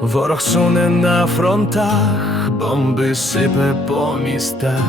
Ворог суне на фронтах, бомби сипе по містах,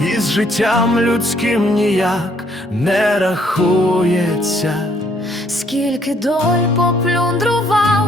і з життям людським ніяк не рахується, скільки доль поплюндрував,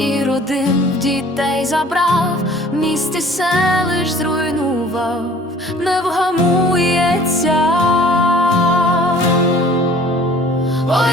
і родин дітей забрав, місті селищ зруйнував, не вгамується.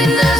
Ой, не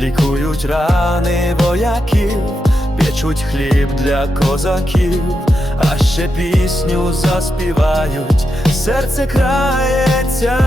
Лікують рани вояків, печуть хліб для козаків, а ще пісню заспівають, серце крається.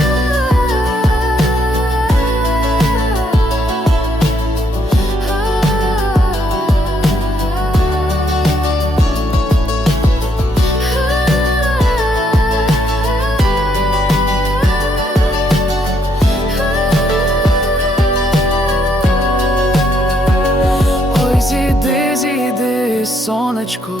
Сонечко,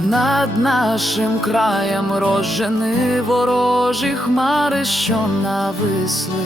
над нашим краєм розжени ворожі хмари, що нависли.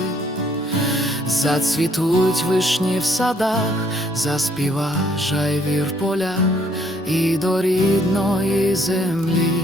Зацвітуть вишні в садах, заспіва жайвір в полях, і до рідної землі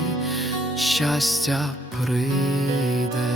щастя прийде.